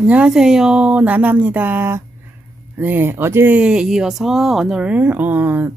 안녕하세요. 나나입니다. 네, 어제에 이어서 오늘, 어,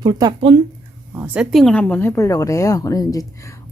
돌탑분, 어, 세팅을 한번 해보려고 그래요. 그래서 이제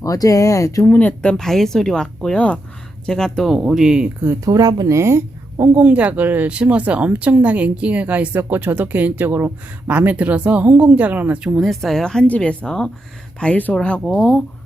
어제 주문했던 바이솔이 왔고요. 제가 또 우리 그 도라분에 홍공작을 심어서 엄청나게 인기가 있었고, 저도 개인적으로 마음에 들어서 홍공작을 하나 주문했어요. 한 집에서. 바이솔하고,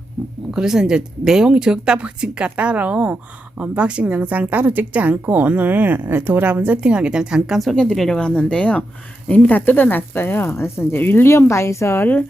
그래서 이제 내용이 적다 보니까 따로 언박싱 영상 따로 찍지 않고 오늘 도라분 세팅하기 전에 잠깐 소개해 드리려고 하는데요. 이미 다 뜯어놨어요. 그래서 이제 윌리엄 바이설,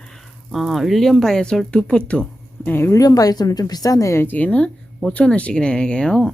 어, 윌리엄 바이설 두 포트. 예, 윌리엄 바이설은 좀 비싸네요. 여기는 5천원씩이네요. 이게요.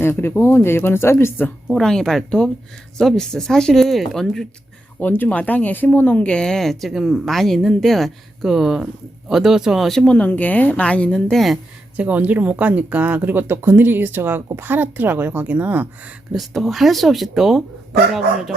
예, 그리고 이제 이거는 서비스. 호랑이 발톱 서비스. 사실 원주, 원주 마당에 심어놓은 게 지금 많이 있는데, 그, 얻어서 심어놓은 게 많이 있는데, 제가 원주를 못 가니까, 그리고 또 그늘이 있어갖고 파랗더라고요, 거기는. 그래서 또 할 수 없이 또, 도라분을 좀,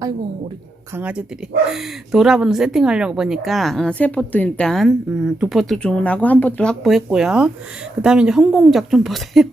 아이고, 우리 강아지들이. 도라분을 세팅하려고 보니까, 어, 세 포트 일단, 음, 두 포트 주문하고 한 포트 확보했고요. 그 다음에 이제 홍공작 좀 보세요.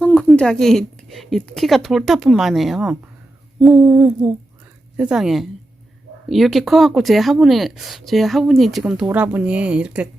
홍공작이, 이 키가 돌타뿐만 해요. 오, 세상에. 이렇게 커갖고 제 화분에, 제 화분이 지금 도라분이 이렇게,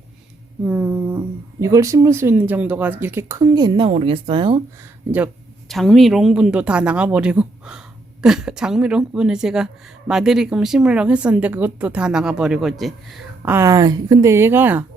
음, 이걸 심을 수 있는 정도가 이렇게 큰 게 있나 모르겠어요. 이제 장미 롱분도 다 나가버리고, 그 장미 롱분에 제가 마데리금 심으려고 했었는데 그것도 다 나가버리고 이제. 아, 근데 얘가,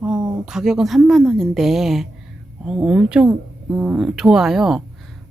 어, 가격은 3만원인데, 어, 엄청, 음, 좋아요.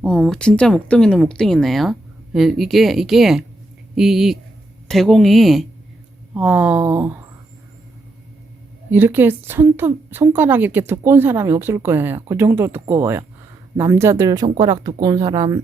어, 진짜 목동이는 목동이네요. 예, 이게, 이게, 이, 이 대공이 어 이렇게 손톱 손가락 이렇게 두꺼운 사람이 없을 거예요. 그 정도 두꺼워요. 남자들 손가락 두꺼운 사람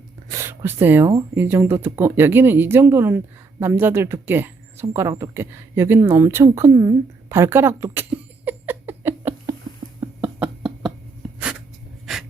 글쎄요. 이 정도 두꺼 여기는 이 정도는 남자들 두께 손가락 두께 여기는 엄청 큰 발가락 두께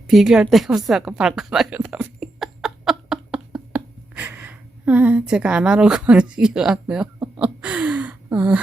비교할 데가 없어 아까 발가락을 다 아, 제가 아날로그 방식이라고요. 어,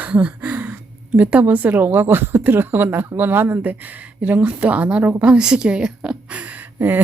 메타버스로 오가고 들어가고 나가곤 하는데 이런 것도 아날로그 방식이에요. 예,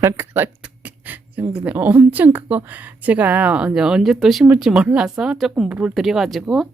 발가락 두께 정도네. 엄청 크고 제가 이제 언제 또 심을지 몰라서 조금 물을 들여가지고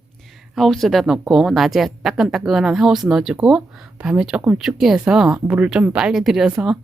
하우스에다 넣고 낮에 따끈따끈한 하우스 넣어주고 밤에 조금 춥게 해서 물을 좀 빨리 들여서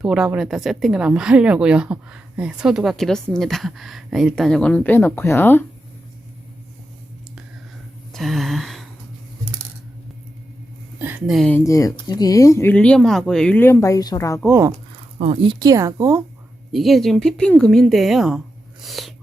도라분에다 세팅을 한번 하려고요. 네, 서두가 길었습니다. 일단 이거는 빼놓고요. 자, 네 이제 여기 윌리엄하고 윌리엄 바이솔하고 어, 이끼하고 이게 지금 피핑금인데요.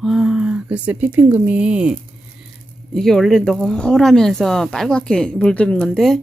아 글쎄 피핑금이 이게 원래 노랗면서 빨갛게 물드는 건데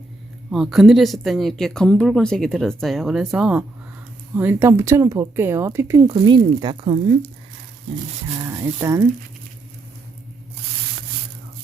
어, 그늘에 있었더니 이렇게 검붉은색이 들었어요. 그래서 어, 일단 묻혀는 볼게요. 피핑 금입니다. 금. 네, 자, 일단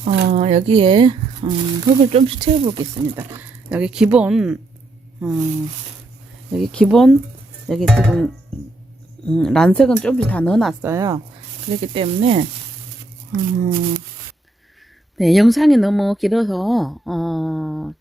어, 여기에 어, 흙을 좀씩 채워보겠습니다. 여기 기본 어, 여기 기본 여기 지금 음, 란색은 좀씩 다 넣어놨어요. 그렇기 때문에 어, 네, 영상이 너무 길어서 어,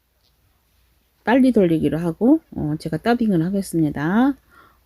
빨리 돌리기로 하고 어, 제가 더빙을 하겠습니다.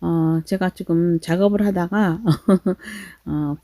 어, 제가 지금 작업을 하다가, 어,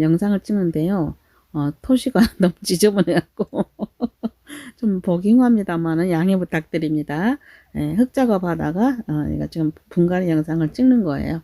영상을 찍는데요. 어, 토시가 너무 지저분해갖고, 좀 보기흉합니다만은 양해 부탁드립니다. 예, 흙 작업 하다가, 어, 지금 분갈이 영상을 찍는 거예요.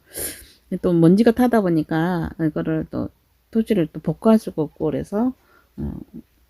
또 먼지가 타다 보니까, 이거를 또, 토지를 또 복구할 수가 없고, 그래서, 어,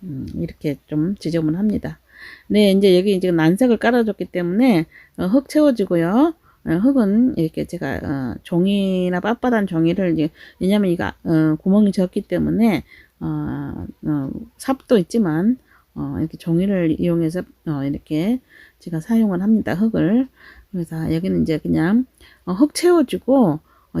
음, 이렇게 좀 지저분합니다. 네, 이제 여기 이제 난색을 깔아줬기 때문에, 어, 흙 채워지고요. 어, 흙은 이렇게 제가 어, 종이나 빳빳한 종이를 이제 왜냐면 이가 어, 구멍이 적기 때문에 어, 어, 삽도 있지만 어, 이렇게 종이를 이용해서 어, 이렇게 제가 사용을 합니다 흙을. 그래서 여기는 이제 그냥 어, 흙 채워주고 어,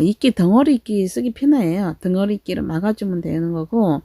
이끼 덩어리 이끼 쓰기 편해요. 덩어리 이끼를 막아주면 되는 거고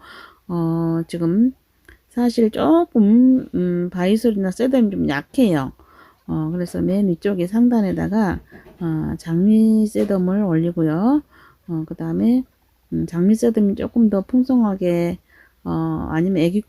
어, 지금 사실 조금 음, 바이솔이나 세덤이 좀 약해요 어, 그래서 맨 위쪽에 상단에다가 어, 장미 셋덤을 올리고요. 어, 그 다음에 음, 장미 셋덤이 조금 더 풍성하게 어, 아니면 애기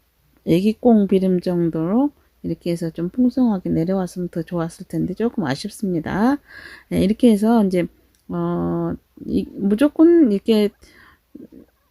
애기꽁 비름 정도로 이렇게 해서 좀 풍성하게 내려왔으면 더 좋았을 텐데 조금 아쉽습니다. 네, 이렇게 해서 이제 어, 이, 무조건 이렇게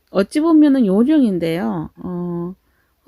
어찌 보면은 요령인데요. 어,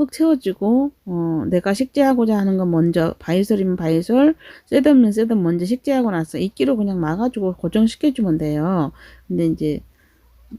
흙 채워주고 어, 내가 식재하고자 하는 건 먼저 바이솔이면 바이솔, 셋업이면 셋업 먼저 식재하고 나서 이끼로 그냥 막아주고 고정시켜주면 돼요. 근데 이제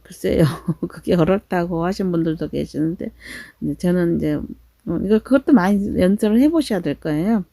글쎄요, 그게 어렵다고 하신 분들도 계시는데 저는 이제 어, 이거 그것도 많이 연습을 해보셔야 될 거예요.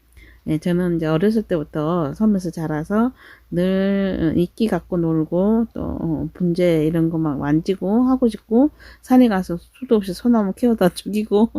예, 저는 이제 어렸을 때부터 섬에서 자라서 늘 어, 이끼 갖고 놀고 또 어, 분재 이런 거 막 만지고 하고 싶고 산에 가서 수도 없이 소나무 캐어다 죽이고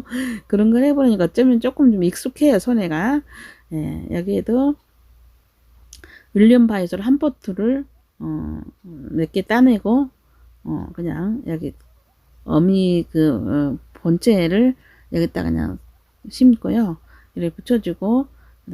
그런 걸 해보니까 어쩌면 조금 좀 익숙해요 손에가. 예, 여기에도 윌리엄 바이솔 한 포트를 어, 몇 개 따내고 어, 그냥 여기 어미 그 어, 본체를 여기다 그냥 심고요. 이렇게 붙여주고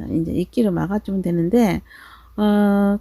이제 이끼를 막아주면 되는데 어,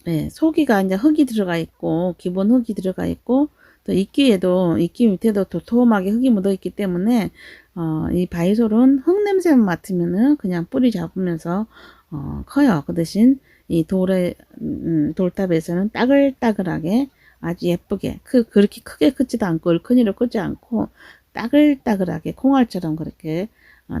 네, 속이가 이제 흙이 들어가 있고 기본 흙이 들어가 있고 또 이끼에도 이끼 밑에도 도톰하게 흙이 묻어 있기 때문에 어, 이 바이솔은 흙 냄새만 맡으면은 그냥 뿌리 잡으면서 어, 커요. 그 대신 이 돌에 음, 돌탑에서는 따글따글하게 아주 예쁘게 그 그렇게 크게 크지도 않고 얼큰이로 크지 않고 따글따글하게 콩알처럼 그렇게 어,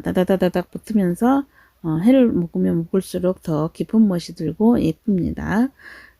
다다다다닥 붙으면서 어, 해를 묵으면 묵을수록 더 깊은 멋이 들고 예쁩니다.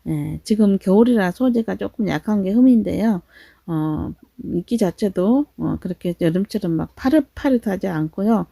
예, 지금 겨울이라 소재가 조금 약한 게 흠인데요. 어, 이끼 자체도 어, 그렇게 여름처럼 막 파릇파릇하지 않고요.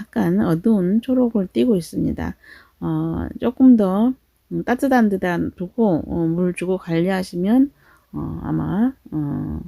약간 어두운 초록을 띠고 있습니다. 어, 조금 더 음, 따뜻한 데다 두고 어, 물 주고 관리하시면 어, 아마 어,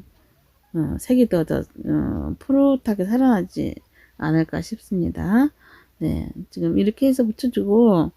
어, 색이 더, 더 어, 푸릇하게 살아나지 않을까 싶습니다. 네, 지금 이렇게 해서 붙여주고,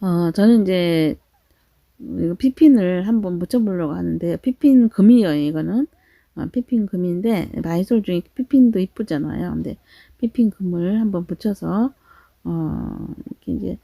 어, 저는 이제, 이거 피핀을 한번 붙여보려고 하는데, 피핀 금이에요, 이거는. 어, 피핀 금인데, 바이솔 중에 피핀도 이쁘잖아요. 근데, 피핀 금을 한번 붙여서, 어, 이렇게 이제,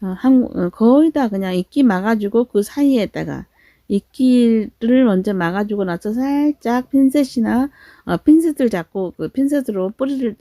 어, 한, 어, 거의 다 그냥 이끼 막아주고, 그 사이에다가, 이끼를 먼저 막아주고 나서 살짝 핀셋이나 어, 핀셋을 잡고 그 핀셋으로 뿌리를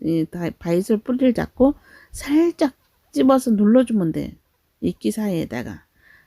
바이솔 뿌리를 잡고 살짝 집어서 눌러주면 돼. 이끼 사이에다가.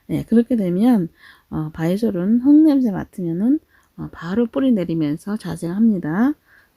예 그렇게 되면 어, 바이솔은 흙 냄새 맡으면은 어, 바로 뿌리 내리면서 자생합니다.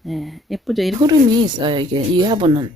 예 예쁘죠? 이 흐름이 있어요 이게. 이 화분은.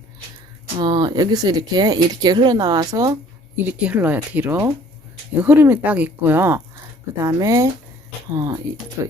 어 여기서 이렇게 이렇게 흘러나와서 이렇게 흘러요 뒤로. 이 흐름이 딱 있고요 그 다음에 어, 이- 또,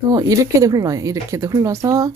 또 이렇게도 흘러요. 이렇게도 흘러서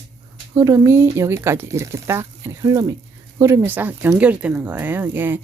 흐름이 여기까지 이렇게 딱 흐름이 흐름이 싹 연결이 되는 거예요. 이게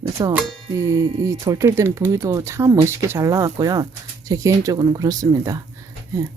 그래서 이, 이 돌출된 부위도 참 멋있게 잘 나왔고요. 제 개인적으로는 그렇습니다. 예,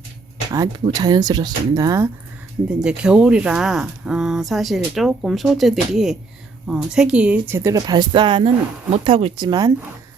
아주 자연스럽습니다. 근데 이제 겨울이라 어, 사실 조금 소재들이 어, 색이 제대로 발사는 못하고 있지만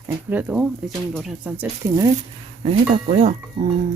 네, 그래도 이 정도로 해서 세팅을 해봤고요. 어,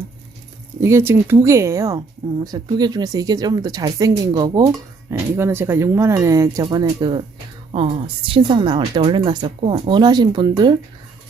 이게 지금 두 개예요. 어, 그래서 두 개 중에서 이게 좀 더 잘생긴 거고, 예, 이거는 제가 6만 원에 저번에 그 어, 신상 나올 때 올려놨었고 원하신 분들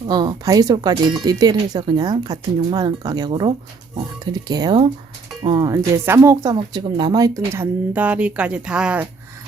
어, 바이솔까지 이대로 해서 그냥 같은 6만 원 가격으로 어, 드릴게요. 어, 이제 싸먹싸먹 지금 남아있던 잔다리까지 다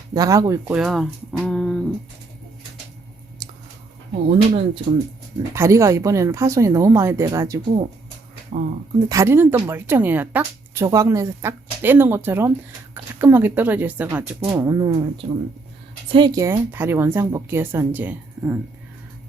나가고 있고요. 음, 어, 오늘은 지금 다리가 이번에는 파손이 너무 많이 돼가지고 어 근데 다리는 또 멀쩡해요. 딱 조각 내서 딱 떼는 것처럼 깔끔하게 떨어져 있어 가지고 오늘 지금 세개 다리 원상 복귀해서 이제 음,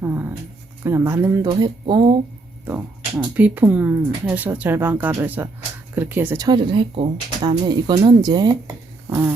어, 그냥 나눔도 했고 또 어, 비품 해서 절반가로 해서 그렇게 해서 처리를 했고 그 다음에 이거는 이제 어,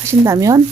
하신다면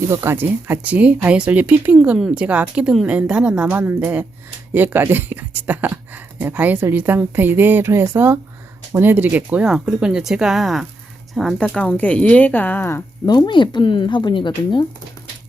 이것까지 같이 바이솔리 피핑금 제가 아끼던 랜드 하나 남았는데 얘까지 같이 다 네, 바이솔 이 상태 이대로 해서 보내드리겠고요. 그리고 이제 제가 참 안타까운 게 얘가 너무 예쁜 화분이거든요.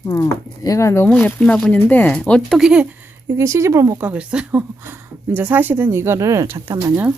어, 얘가 너무 예쁜 화분인데 어떻게 이게 시집을 못 가고 있어요. 이제 사실은 이거를 잠깐만요.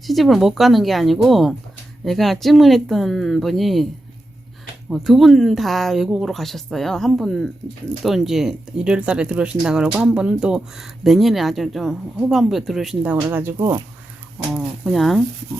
시집을 못 가는 게 아니고 얘가 찜을 했던 분이 어, 두 분 다 외국으로 가셨어요. 한 분 또 이제 일요일 달에 들어오신다 그러고 한 분은 또 내년에 아주 좀 후반부에 들어오신다 그래가지고 어 그냥 어,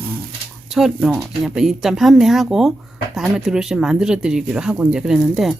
첫 어, 그냥 일단 판매하고 다음에 들어오시면 만들어 드리기로 하고 이제 그랬는데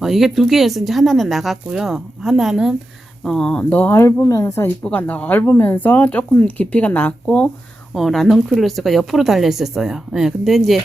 어, 이게 두 개에서 이제 하나는 나갔고요. 하나는 어, 넓으면서 입구가 넓으면서 조금 깊이가 낮고 어, 라넌큘러스가 옆으로 달려 있었어요. 예, 근데 이제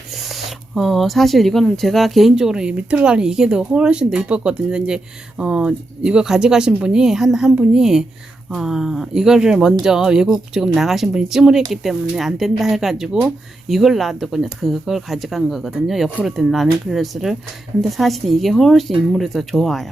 어, 사실 이거는 제가 개인적으로 이 밑으로 달린 이게 더 훨씬 더 이뻤거든요. 이제 어, 이거 가져가신 분이 한한 분이 어, 이거를 먼저 외국 지금 나가신 분이 찜을 했기 때문에 안 된다 해가지고 이걸 놔두고 그걸 가져간 거거든요. 옆으로 된 라넨클래스를. 근데 사실 이게 훨씬 인물이 더 좋아요.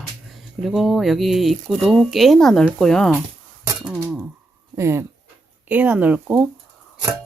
그리고 여기 입구도 꽤나 넓고요. 어, 예, 꽤나 넓고,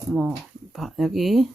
뭐, 봐, 여기,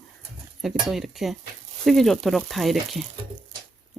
여기 또 이렇게 쓰기 좋도록 다 이렇게,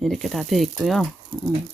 이렇게 다 돼 있고요. 음.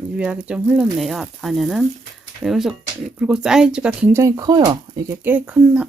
유약이 좀 흘렀네요. 앞- 안에는. 그래서 그리고 사이즈가 굉장히 커요. 이게 꽤 큰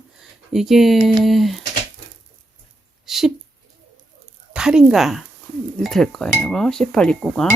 이게 18인가 될 거예요. 18 입구가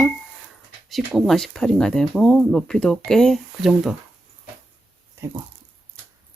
19인가 18인가 되고 높이도 꽤 그 정도 되고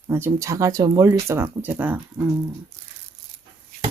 아, 지금 저 멀리 있어갖고 제가 음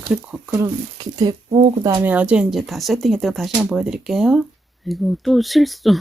그렇고 그렇게 됐고 그 다음에 어제 이제 다 세팅했다고 다시 한번 보여드릴게요. 이거 또 실수.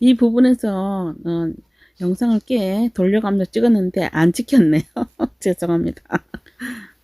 이 부분에서 어, 영상을 꽤 돌려가면서 찍었는데 안 찍혔네요. 죄송합니다.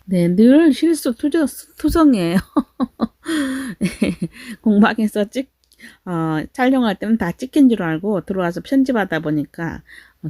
네, 늘 실수 투정, 투성이에요. 공방에서 찍, 어, 촬영할 때는 다 찍힌 줄 알고 들어와서 편집하다 보니까 어,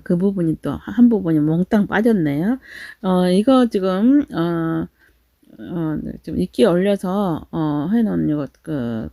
그 부분이 또 한 부분이 몽땅 빠졌네요. 어, 이거 지금, 어, 어, 좀 이끼 올려서, 어, 해놓은 이거, 그,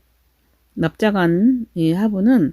납작한 이 화분은,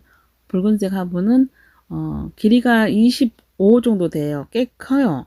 붉은색 화분은, 어, 길이가 25 정도 돼요. 꽤 커요.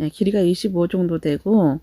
예, 길이가 25 정도 되고,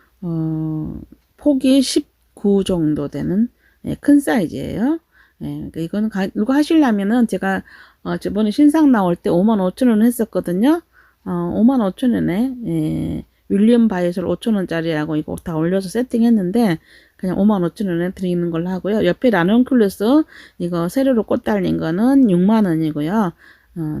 어, 폭이 19 정도 되는, 예, 큰 사이즈예요. 예, 그러니까 이거는 가, 이거 하시려면은 제가, 어, 저번에 신상 나올 때 5만 5천 원 했었거든요. 어, 5만 5천 원에, 예, 윌리엄 바이솔 5천 원짜리하고 이거 다 올려서 세팅했는데, 그냥 5만 5천 원에 드리는 걸로 하고요. 옆에 라논클루스, 이거 세로로 꽃 달린 거는 6만 원이고요. 어,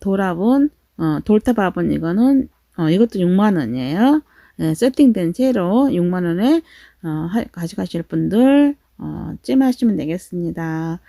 도랍은, 어, 돌탑밥은 이거는, 어, 이것도 6만 원이에요. 예, 세팅된 채로 6만 원에, 어, 하- 가져가실 분들, 어, 찜하시면 되겠습니다.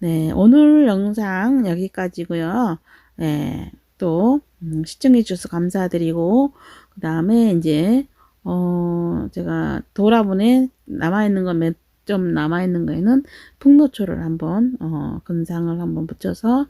네, 오늘 영상 여기까지고요. 예, 또, 음, 시청해 주셔서 감사드리고, 그 다음에 이제, 어, 제가 도라분에 남아있는 거몇 점 남아있는 거에는 풍노초를 한번, 어, 근상을 한번 붙여서,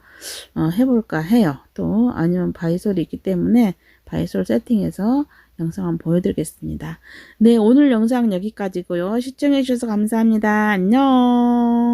어, 해볼까 해요. 또, 아니면 바이솔이 있기 때문에 바이솔 세팅해서 영상 한번 보여드리겠습니다. 네, 오늘 영상 여기까지고요. 시청해주셔서 감사합니다. 안녕.